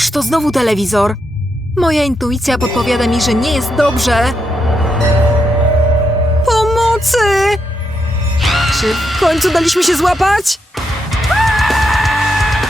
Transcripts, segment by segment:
robisz? To znowu telewizor. Moja intuicja podpowiada mi, że nie jest dobrze. Pomocy! Czy w końcu daliśmy się złapać?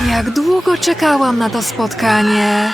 Jak długo czekałam na to spotkanie.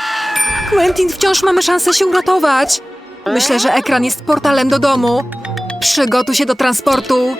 Quentin, wciąż mamy szansę się uratować. Myślę, że ekran jest portalem do domu. Przygotuj się do transportu.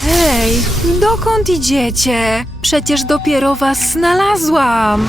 Hej, dokąd idziecie? Przecież dopiero was znalazłam.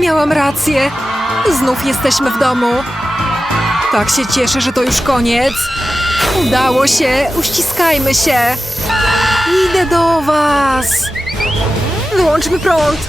Miałam rację. Znów jesteśmy w domu. Tak się cieszę, że to już koniec. Udało się, uściskajmy się. Idę do was. Wyłączmy prąd.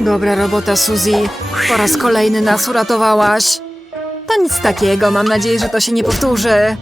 Dobra robota, Suzy. Po raz kolejny nas uratowałaś. To nic takiego, mam nadzieję, że to się nie powtórzy.